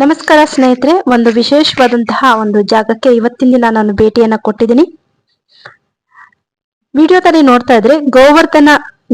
ನಮಸ್ಕಾರ ಸ್ನೇಹಿತರೆ, ಒಂದು ವಿಶೇಷವಾದಂತಹ ಒಂದು ಜಾಗಕ್ಕೆ ಇವತ್ತಿನ ದಿನ ನಾನು ಭೇಟಿಯನ್ನ ಕೊಟ್ಟಿದ್ದೀನಿ. ವಿಡಿಯೋದಲ್ಲಿ ನೋಡ್ತಾ ಇದ್ರೆ ಗೋವರ್ಧನ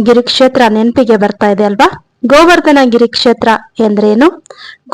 ಗಿರಿ ಕ್ಷೇತ್ರ ನೆನಪಿಗೆ ಬರ್ತಾ ಇದೆ ಅಲ್ವಾ? ಗೋವರ್ಧನ ಗಿರಿ ಕ್ಷೇತ್ರ ಎಂದ್ರೇನು?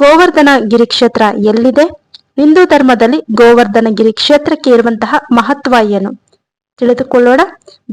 ಗೋವರ್ಧನ ಗಿರಿ ಕ್ಷೇತ್ರ ಎಲ್ಲಿದೆ? ಹಿಂದೂ ಧರ್ಮದಲ್ಲಿ ಗೋವರ್ಧನ ಗಿರಿ ಕ್ಷೇತ್ರಕ್ಕೆ ಇರುವಂತಹ ಮಹತ್ವ ಏನು? ತಿಳಿದುಕೊಳ್ಳೋಣ.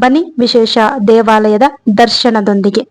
ಬನ್ನಿ ವಿಶೇಷ ದೇವಾಲಯದ ದರ್ಶನದೊಂದಿಗೆ.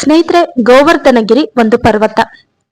ಸ್ನೇಹಿತರೆ ಗೋವರ್ಧನಗಿರಿ ಒಂದು ಪರ್ವತ.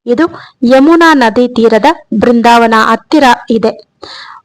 ಇದು ಯಮುನಾ ನದಿ ತೀರದ ಬೃಂದಾವನ ಹತ್ತಿರ ಇದೆ.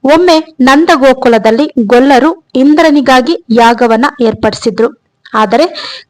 ಒಮ್ಮೆ ನಂದಗೋಕುಲದಲ್ಲಿ ಗೊಲ್ಲರು ಇಂದ್ರನಿಗಾಗಿ ಯಾಗವನ್ನ ಏರ್ಪಡಿಸಿದ್ರು. ಆದರೆ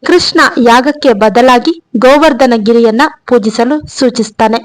ಕೃಷ್ಣ ಯಾಗಕ್ಕೆ ಬದಲಾಗಿ ಗೋವರ್ಧನ ಗಿರಿಯನ್ನ ಪೂಜಿಸಲು ಸೂಚಿಸ್ತಾನೆ.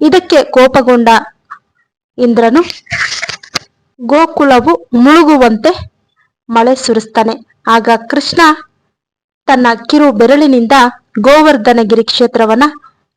ಇದಕ್ಕೆ ಕೋಪಗೊಂಡ ಇಂದ್ರನು ಗೋಕುಲವು ಮುಳುಗುವಂತೆ ಮಳೆ ಸುರಿಸ್ತಾನೆ. ಆಗ ಕೃಷ್ಣ ತನ್ನ ಕಿರು ಬೆರಳಿನಿಂದ ಗೋವರ್ಧನಗಿರಿ ಕ್ಷೇತ್ರವನ್ನ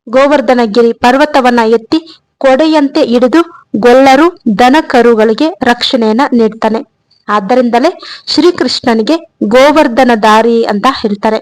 ಗೋವರ್ಧನಗಿರಿ ಪರ್ವತವನ್ನ ಎತ್ತಿ ಕೊಡೆಯಂತೆ ಹಿಡಿದು ಗೊಲ್ಲರು ದನ ಕರುಗಳಿಗೆ ರಕ್ಷಣೆಯನ್ನ ನೀಡ್ತಾನೆ. ಆದ್ದರಿಂದಲೇ ಶ್ರೀಕೃಷ್ಣನಿಗೆ ಗೋವರ್ಧನ ದಾರಿ ಅಂತ ಹೇಳ್ತಾರೆ.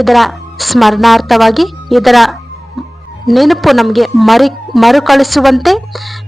ಇದರ ಸ್ಮರಣಾರ್ಥವಾಗಿ ಇದರ ನೆನಪು ನಮಗೆ ಮರಿ ಮರುಕಳಿಸುವಂತೆ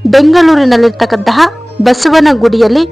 ಬೆಂಗಳೂರಿನಲ್ಲಿರ್ತಕ್ಕಂತಹ ಬಸವನ ಗುಡಿಯಲ್ಲಿ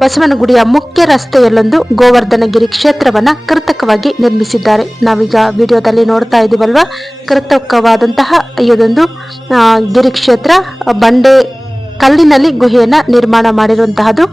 ಬಸವನಗುಡಿಯ ಮುಖ್ಯ ರಸ್ತೆಯಲ್ಲೊಂದು ಗೋವರ್ಧನಗಿರಿ ಕ್ಷೇತ್ರವನ್ನ ಕೃತಕವಾಗಿ ನಿರ್ಮಿಸಿದ್ದಾರೆ. ನಾವೀಗ ವಿಡಿಯೋದಲ್ಲಿ ನೋಡ್ತಾ ಇದೀವಲ್ವಾ? ಕೃತಕವಾದಂತಹ ಇದೊಂದು ಗಿರಿ ಕ್ಷೇತ್ರ. ಬಂಡೆ ಕಲ್ಲಿನಲ್ಲಿ ಗುಹೆಯನ್ನ ನಿರ್ಮಾಣ ಮಾಡಿರುವಂತಹದ್ದು,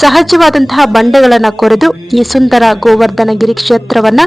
ಸಹಜವಾದಂತಹ ಬಂಡೆಗಳನ್ನ ಕೊರೆದು ಈ ಸುಂದರ ಗೋವರ್ಧನಗಿರಿ ಕ್ಷೇತ್ರವನ್ನ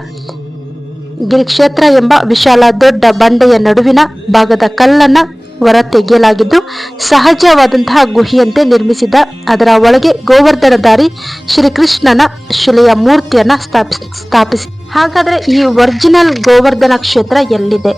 ಗಿರಿಕ್ಷೇತ್ರ ಎಂಬ ವಿಶಾಲ ದೊಡ್ಡ ಬಂಡೆಯ ನಡುವಿನ ಭಾಗದ ಕಲ್ಲನ್ನ ಹೊರ ತೆಗೆಯಲಾಗಿದ್ದು, ಸಹಜವಾದಂತಹ ಗುಹಿಯಂತೆ ನಿರ್ಮಿಸಿದ ಅದರ ಒಳಗೆ ಗೋವರ್ಧನ ದಾರಿ ಶ್ರೀಕೃಷ್ಣನ ಶಿಲೆಯ ಮೂರ್ತಿಯನ್ನ ಸ್ಥಾಪಿಸಿ ಸ್ಥಾಪಿಸಿ. ಹಾಗಾದ್ರೆ ಈ ಒರಿಜಿನಲ್ ಗೋವರ್ಧನ ಕ್ಷೇತ್ರ ಎಲ್ಲಿದೆ?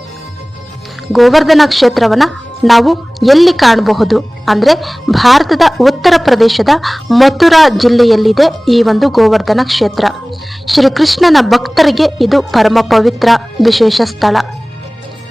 ಗೋವರ್ಧನ ಕ್ಷೇತ್ರವನ್ನ ನಾವು ಎಲ್ಲಿ ಕಾಣಬಹುದು? ಅಂದ್ರೆ ಭಾರತದ ಉತ್ತರ ಪ್ರದೇಶದ ಮಥುರಾ ಜಿಲ್ಲೆಯಲ್ಲಿದೆ ಈ ಒಂದು ಗೋವರ್ಧನ ಕ್ಷೇತ್ರ. ಶ್ರೀಕೃಷ್ಣನ ಭಕ್ತರಿಗೆ ಇದು ಪರಮ ಪವಿತ್ರ, ವಿಶೇಷ ಸ್ಥಳ.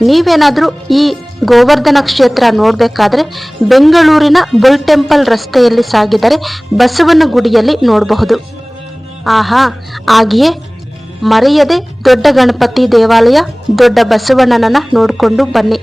ನೀವೇನಾದರೂ ಈ ಗೋವರ್ಧನ ಕ್ಷೇತ್ರ ನೋಡಬೇಕಾದ್ರೆ ಬೆಂಗಳೂರಿನ ಬುಲ್ ಟೆಂಪಲ್ ರಸ್ತೆಯಲ್ಲಿ ಸಾಗಿದರೆ ಬಸವನ ಗುಡಿಯಲ್ಲಿ ನೋಡಬಹುದು. ಆಹಾ, ಹಾಗೆಯೇ ಮರೆಯದೆ ದೊಡ್ಡ ಗಣಪತಿ ದೇವಾಲಯ, ದೊಡ್ಡ ಬಸವಣ್ಣನನ್ನ ನೋಡಿಕೊಂಡು ಬನ್ನಿ.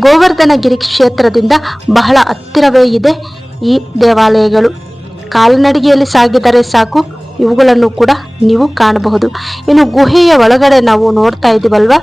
ಗೋವರ್ಧನಗಿರಿ ಕ್ಷೇತ್ರದಿಂದ ಬಹಳ ಹತ್ತಿರವೇ ಇದೆ ಈ ದೇವಾಲಯಗಳು. ಕಾಲ್ನಡಿಗೆಯಲ್ಲಿ ಸಾಗಿದರೆ ಸಾಕು. ಇವುಗಳನ್ನು ಕೂಡ ನೀವು ಕಾಣಬಹುದು. ಇನ್ನು ಗುಹೆಯ ಒಳಗಡೆ ನಾವು ನೋಡ್ತಾ ಇದೀವಲ್ವಾ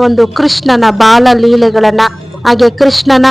ಒಂದು ಕೃಷ್ಣನ ಬಾಲ ಲೀಲೆಗಳನ್ನ, ಹಾಗೆ ಕೃಷ್ಣನ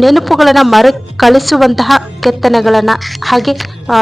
ನೆನಪುಗಳನ್ನ ಮರ ಕಳಿಸುವಂತಹ ಕೆತ್ತನೆಗಳನ್ನ ಹಾಗೆ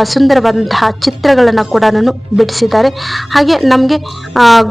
ಸುಂದರವಾದಂತಹ ಚಿತ್ರಗಳನ್ನ ಕೂಡ ಬಿಡಿಸಿದ್ದಾರೆ. ಹಾಗೆ ನಮಗೆ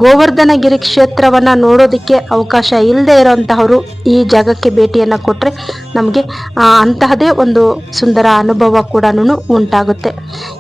ಗೋವರ್ಧನಗಿರಿ ಕ್ಷೇತ್ರವನ್ನ ನೋಡೋದಕ್ಕೆ ಅವಕಾಶ ಇಲ್ಲದೆ ಇರೋಂತಹವರು ಈ ಜಾಗಕ್ಕೆ ಭೇಟಿಯನ್ನ ಕೊಟ್ಟರೆ ನಮಗೆ ಅಂತಹದೇ ಒಂದು ಸುಂದರ ಅನುಭವ ಕೂಡ ಉಂಟಾಗುತ್ತೆ.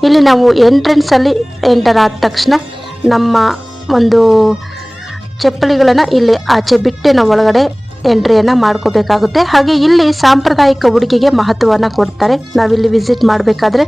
ಇಲ್ಲಿ ನಾವು ಎಂಟ್ರೆನ್ಸ್ ಅಲ್ಲಿ ಎಂಟರ್ ಆದ ತಕ್ಷಣ ನಮ್ಮ ಒಂದು ಚಪ್ಪಲಿಗಳನ್ನ ಇಲ್ಲಿ ಆಚೆ ಬಿಟ್ಟೆ ನಾವು ಒಳಗಡೆ ಎಂಟ್ರಿಯನ್ನ ಮಾಡ್ಕೋಬೇಕಾಗುತ್ತೆ. ಹಾಗೆ ಇಲ್ಲಿ ಸಾಂಪ್ರದಾಯಿಕ ಉಡುಗೆಗೆ ಮಹತ್ವವನ್ನು ಕೊಡ್ತಾರೆ. ನಾವಿಲ್ಲಿ ವಿಸಿಟ್ ಮಾಡಬೇಕಾದ್ರೆ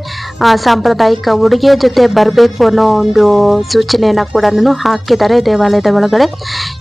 ಸಾಂಪ್ರದಾಯಿಕ ಉಡುಗೆ ಜೊತೆ ಬರಬೇಕು ಅನ್ನೋ ಒಂದು ಸೂಚನೆಯನ್ನು ಕೂಡ ಹಾಕಿದ್ದಾರೆ ದೇವಾಲಯದ ಒಳಗಡೆ.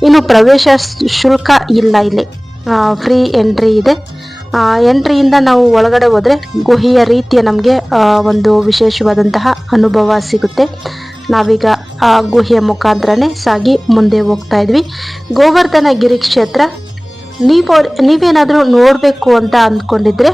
ಇನ್ನು ಪ್ರವೇಶ ಶುಲ್ಕ ಇಲ್ಲ ಇಲ್ಲಿ. ಫ್ರೀ ಎಂಟ್ರಿ ಇದೆ. ಎಂಟ್ರಿಯಿಂದ ನಾವು ಒಳಗಡೆ ಹೋದರೆ ಗುಹೆಯ ರೀತಿಯ ನಮಗೆ ಒಂದು ವಿಶೇಷವಾದಂತಹ ಅನುಭವ ಸಿಗುತ್ತೆ. ನಾವೀಗ ಆ ಗುಹೆಯ ಮುಖಾಂತರನೇ ಸಾಗಿ ಮುಂದೆ ಹೋಗ್ತಾ ಇದ್ವಿ. ಗೋವರ್ಧನ ಗಿರಿ ಕ್ಷೇತ್ರ ನೀವು ನೀವೇನಾದರೂ ನೋಡಬೇಕು ಅಂತ ಅಂದ್ಕೊಂಡಿದ್ರೆ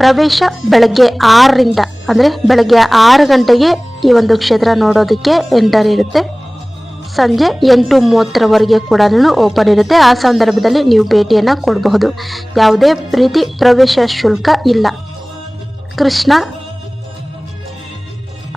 ಪ್ರವೇಶ ಬೆಳಗ್ಗೆ ಆರರಿಂದ, ಅಂದರೆ ಬೆಳಗ್ಗೆ ಆರು ಗಂಟೆಗೆ ಈ ಒಂದು ಕ್ಷೇತ್ರ ನೋಡೋದಕ್ಕೆ ಎಂಟರ್ ಇರುತ್ತೆ. ಸಂಜೆ ಎಂಟು ಮೂವತ್ತರವರೆಗೆ ಕೂಡ ಓಪನ್ ಇರುತ್ತೆ. ಆ ಸಂದರ್ಭದಲ್ಲಿ ನೀವು ಭೇಟಿಯನ್ನು ಕೊಡಬಹುದು. ಯಾವುದೇ ರೀತಿ ಪ್ರವೇಶ ಶುಲ್ಕ ಇಲ್ಲ. ಕೃಷ್ಣ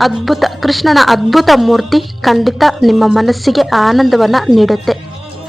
ಅದ್ಭುತ ಕೃಷ್ಣನ ಅದ್ಭುತ ಮೂರ್ತಿ ಖಂಡಿತ ನಿಮ್ಮ ಮನಸ್ಸಿಗೆ ಆನಂದವನ್ನು ನೀಡುತ್ತೆ.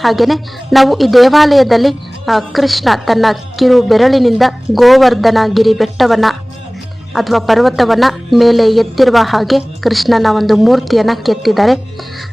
ಹಾಗೇನೆ ನಾವು ಈ ದೇವಾಲಯದಲ್ಲಿ ಕೃಷ್ಣ ತನ್ನ ಕಿರು ಬೆರಳಿನಿಂದ ಗೋವರ್ಧನ ಗಿರಿ ಬೆಟ್ಟವನ್ನ ಅಥವಾ ಪರ್ವತವನ್ನ ಮೇಲೆ ಎತ್ತಿರುವ ಹಾಗೆ ಕೃಷ್ಣನ ಒಂದು ಮೂರ್ತಿಯನ್ನ ಕೆತ್ತಿದ್ದಾರೆ.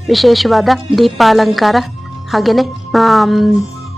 ವಿಶೇಷವಾದ ದೀಪಾಲಂಕಾರ. ಹಾಗೆಯೇ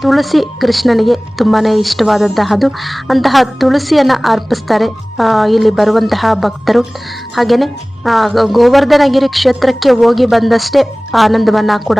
ತುಳಸಿ ಕೃಷ್ಣನಿಗೆ ತುಂಬಾ ಇಷ್ಟವಾದಂತಹ ಅದು. ಅಂತಹ ತುಳಸಿಯನ್ನು ಅರ್ಪಿಸ್ತಾರೆ ಇಲ್ಲಿ ಬರುವಂತಹ ಭಕ್ತರು. ಹಾಗೆಯೇ ಗೋವರ್ಧನಗಿರಿ ಕ್ಷೇತ್ರಕ್ಕೆ ಹೋಗಿ ಬಂದಷ್ಟೇ ಆನಂದವನ್ನು ಕೂಡ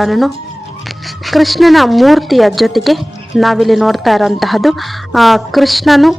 ಕೃಷ್ಣನ ಮೂರ್ತಿಯ ಜೊತೆಗೆ ನಾವಿಲ್ಲಿ ನೋಡ್ತಾ ಇರೋಂತಹದ್ದು ಕೃಷ್ಣನು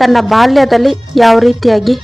ತನ್ನ ಬಾಲ್ಯದಲ್ಲಿ ಯಾವ ರೀತಿಯಾಗಿ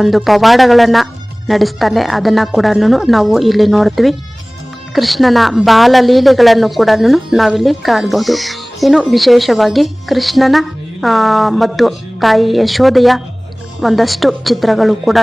ಒಂದು ಪವಾಡಗಳನ್ನು ನಡೆಸ್ತಾನೆ ಅದನ್ನ ಕೂಡ ನಾವು ಇಲ್ಲಿ ನೋಡ್ತೀವಿ. ಕೃಷ್ಣನ ಬಾಲಲೀಲೆಗಳನ್ನು ಕೂಡ ನಾವಿಲ್ಲಿ ಕಾಣಬಹುದು ಇನ್ನು ವಿಶೇಷವಾಗಿ ಕೃಷ್ಣನ ಮತ್ತು ತಾಯಿ ಯಶೋಧೆಯ ಒಂದಷ್ಟು ಚಿತ್ರಗಳು ಕೂಡ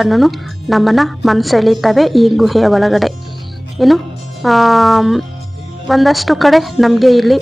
ನಮ್ಮನ್ನ ಮನಸೆಳೀತವೆ ಈ ಗುಹೆಯ ಒಳಗಡೆ. ಇನ್ನು ಒಂದಷ್ಟು ಕಡೆ ನಮಗೆ ಇಲ್ಲಿ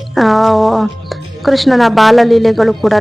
ಕೃಷ್ಣನ ಬಾಲಲೀಲೆಗಳು ಕೂಡ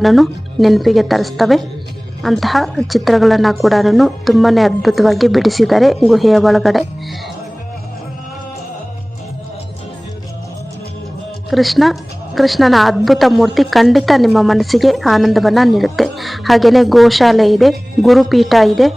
ನೆನಪಿಗೆ ತರಿಸ್ತವೆ. ಅಂತಹ ಚಿತ್ರಗಳನ್ನು ಕೂಡ ತುಂಬಾನೇ ಅದ್ಭುತವಾಗಿ ಬಿಡಿಸಿದ್ದಾರೆ ಗುಹೆಯ ಒಳಗಡೆ. ಕೃಷ್ಣ, ಕೃಷ್ಣನ ಅದ್ಭುತ ಮೂರ್ತಿ ಖಂಡಿತ ನಿಮ್ಮ ಮನಸ್ಸಿಗೆ ಆನಂದವನ್ನ ನೀಡುತ್ತೆ. ಹಾಗೆಯೇ ಗೋಶಾಲೆ ಇದೆ, ಗುರುಪೀಠ ಇದೆ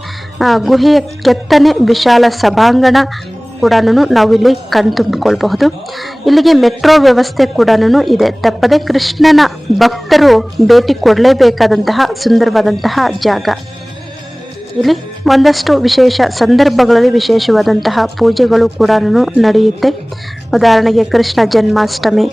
ಗುಹೆಯ ಕೆತ್ತನೆ ವಿಶಾಲ ಸಭಾಂಗಣ ಕೂಡ ನಾವಿಲ್ಲಿ ಕಣ್ತುಂಬಿಕೊಳ್ಬಹುದು ಇಲ್ಲಿಗೆ ಮೆಟ್ರೋ ವ್ಯವಸ್ಥೆ ಕೂಡ ಇದೆ. ತಪ್ಪದೆ ಕೃಷ್ಣನ ಭಕ್ತರು ಭೇಟಿ ಕೊಡಲೇಬೇಕಾದಂತಹ ಸುಂದರವಾದಂತಹ ಜಾಗ. ಇಲ್ಲಿ ಒಂದಷ್ಟು ವಿಶೇಷ ಸಂದರ್ಭಗಳಲ್ಲಿ ವಿಶೇಷವಾದಂತಹ ಪೂಜೆಗಳು ಕೂಡ ನಡೆಯುತ್ತೆ. ಉದಾಹರಣೆಗೆ ಕೃಷ್ಣ ಜನ್ಮಾಷ್ಟಮಿ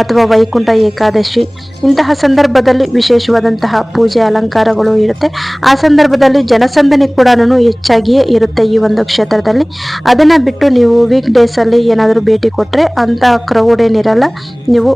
ಅಥವಾ ವೈಕುಂಠ ಏಕಾದಶಿ, ಇಂತಹ ಸಂದರ್ಭದಲ್ಲಿ ವಿಶೇಷವಾದಂತಹ ಪೂಜೆ ಅಲಂಕಾರಗಳು ಇರುತ್ತೆ. ಆ ಸಂದರ್ಭದಲ್ಲಿ ಜನಸಂದಣಿ ಕೂಡ ಹೆಚ್ಚಾಗಿಯೇ ಇರುತ್ತೆ ಈ ಒಂದು ಕ್ಷೇತ್ರದಲ್ಲಿ. ಅದನ್ನು ಬಿಟ್ಟು ನೀವು ವೀಕ್ ಡೇಸಲ್ಲಿ ಏನಾದರೂ ಭೇಟಿ ಕೊಟ್ಟರೆ ಅಂಥ ಕ್ರೌಡ್ ಏನಿರಲ್ಲ ನೀವು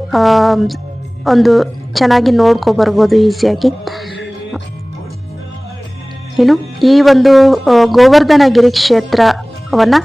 ಒಂದು ಚೆನ್ನಾಗಿ ನೋಡ್ಕೊ ಬರ್ಬೋದು ಈಸಿಯಾಗಿ ಇನ್ನು ಈ ಒಂದು ಗೋವರ್ಧನಗಿರಿ ಕ್ಷೇತ್ರವನ್ನ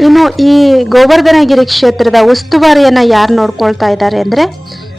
ಇನ್ನು ಈ ಗೋವರ್ಧನಗಿರಿ ಕ್ಷೇತ್ರದ ಉಸ್ತುವಾರಿಯನ್ನು ಯಾರು ನೋಡ್ಕೊಳ್ತಾ ಇದ್ದಾರೆ ಅಂದ್ರೆ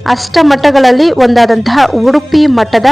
ಅಷ್ಟಮಠಗಳಲ್ಲಿ ಒಂದಾದಂತಹ ಉಡುಪಿ ಮಠದ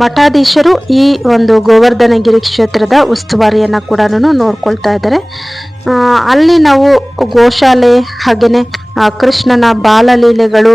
ಮಠಾಧೀಶರು ಈ ಒಂದು ಗೋವರ್ಧನಗಿರಿ ಕ್ಷೇತ್ರದ ಉಸ್ತುವಾರಿಯನ್ನು ಕೂಡ ನೋಡ್ಕೊಳ್ತಾ ಇದ್ದಾರೆ. ಅಲ್ಲಿ ನಾವು ಗೋಶಾಲೆ ಹಾಗೆಯೇ ಕೃಷ್ಣನ ಬಾಲಲೀಲೆಗಳು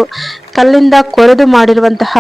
ಕಲ್ಲಿಂದ ಕೊರೆದು ಮಾಡಿರುವಂತಹ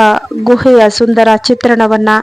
ಗುಹೆಯ ಸುಂದರ ಚಿತ್ರಣವನ್ನು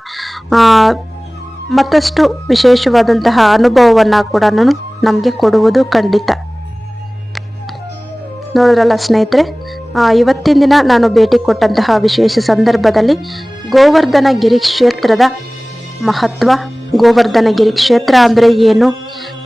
ಮತ್ತಷ್ಟು ವಿಶೇಷವಾದಂತಹ ಅನುಭವವನ್ನು ಕೂಡ ನಮಗೆ ಕೊಡುವುದು ಖಂಡಿತ. ನೋಡಿದ್ರಲ್ಲ ಸ್ನೇಹಿತರೆ ಇವತ್ತಿನ ದಿನ ನಾನು ಭೇಟಿ ಕೊಟ್ಟಂತಹ ವಿಶೇಷ ಸಂದರ್ಭದಲ್ಲಿ ಗೋವರ್ಧನ ಗಿರಿ ಕ್ಷೇತ್ರದ ಮಹತ್ವ. ಗೋವರ್ಧನ ಗಿರಿ ಕ್ಷೇತ್ರ ಅಂದ್ರೆ ಏನು?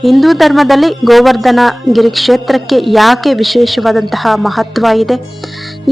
ಹಿಂದೂ ಧರ್ಮದಲ್ಲಿ ಗೋವರ್ಧನ ಗಿರಿ ಕ್ಷೇತ್ರಕ್ಕೆ ಯಾಕೆ ವಿಶೇಷವಾದಂತಹ ಮಹತ್ವ ಇದೆ?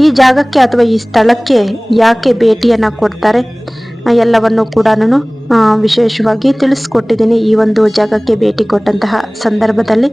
ಈ ಜಾಗಕ್ಕೆ ಅಥವಾ ಈ ಸ್ಥಳಕ್ಕೆ ಯಾಕೆ ಭೇಟಿಯನ್ನ ಕೊಡ್ತಾರೆ? ಎಲ್ಲವನ್ನು ಕೂಡ ನಾನು ವಿಶೇಷವಾಗಿ ತಿಳಿಸ್ಕೊಟ್ಟಿದ್ದೀನಿ ಈ ಒಂದು ಜಾಗಕ್ಕೆ ಭೇಟಿ ಕೊಟ್ಟಂತಹ ಸಂದರ್ಭದಲ್ಲಿ.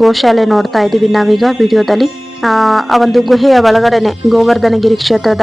ಗೋಶಾಲೆ ನೋಡ್ತಾ ಇದ್ದೀವಿ ನಾವೀಗ ವಿಡಿಯೋದಲ್ಲಿ. ಆ ಒಂದು ಗುಹೆಯ ಒಳಗಡೆನೆ, ಗೋವರ್ಧನಗಿರಿ ಕ್ಷೇತ್ರದ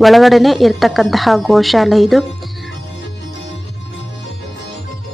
ಒಳಗಡೆನೆ ಇರ್ತಕ್ಕಂತಹ ಗೋಶಾಲೆ ಇದು.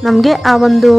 ನಮಗೆ ಆ ಒಂದು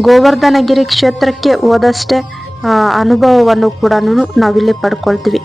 ಗೋವರ್ಧನಗಿರಿ ಕ್ಷೇತ್ರಕ್ಕೆ ಹೋದಷ್ಟೇ ಅನುಭವವನ್ನು ಕೂಡ ನಾವಿಲ್ಲಿ ಪಡ್ಕೊಳ್ತೀವಿ.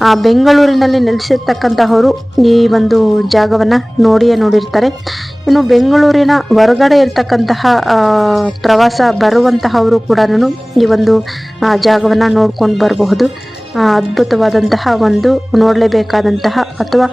ಆ, ಬೆಂಗಳೂರಿನಲ್ಲಿ ನೆಲೆಸಿರ್ತಕ್ಕಂತಹವರು ಈ ಒಂದು ಜಾಗವನ್ನ ನೋಡಿಯೇ ನೋಡಿರ್ತಾರೆ. ಇನ್ನು ಬೆಂಗಳೂರಿನ ಹೊರಗಡೆ ಇರ್ತಕ್ಕಂತಹ ಪ್ರವಾಸ ಬರುವಂತಹವರು ಕೂಡ ಈ ಒಂದು ಜಾಗವನ್ನು ನೋಡ್ಕೊಂಡು ಬರಬಹುದು. ಅದ್ಭುತವಾದಂತಹ ಒಂದು ನೋಡಲೇಬೇಕಾದಂತಹ ಅಥವಾ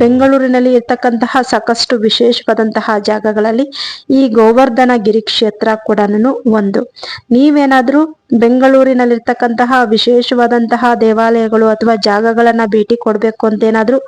ಬೆಂಗಳೂರಿನಲ್ಲಿ ಇರ್ತಕ್ಕಂತಹ ಸಾಕಷ್ಟು ವಿಶೇಷವಾದಂತಹ ಜಾಗಗಳಲ್ಲಿ ಈ ಗೋವರ್ಧನ ಗಿರಿ ಕ್ಷೇತ್ರ ಕೂಡ ಒಂದು. ನೀವೇನಾದ್ರೂ ಬೆಂಗಳೂರಿನಲ್ಲಿರ್ತಕ್ಕಂತಹ ವಿಶೇಷವಾದಂತಹ ದೇವಾಲಯಗಳು ಅಥವಾ ಜಾಗಗಳನ್ನ ಭೇಟಿ ಕೊಡಬೇಕು ಅಂತ ಏನಾದ್ರೂ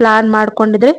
ಪ್ಲಾನ್ ಮಾಡ್ಕೊಂಡಿದ್ರೆ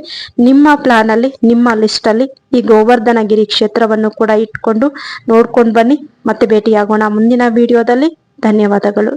ನಿಮ್ಮ ಪ್ಲಾನ್ ಅಲ್ಲಿ, ನಿಮ್ಮ ಲಿಸ್ಟ್ ಅಲ್ಲಿ ಈ ಗೋವರ್ಧನ ಗಿರಿ ಕ್ಷೇತ್ರವನ್ನು ಕೂಡ ಇಟ್ಕೊಂಡು ನೋಡ್ಕೊಂಡು ಬನ್ನಿ. ಮತ್ತೆ ಭೇಟಿಯಾಗೋಣ ಮುಂದಿನ ವಿಡಿಯೋದಲ್ಲಿ ಧನ್ಯವಾದಗಳು.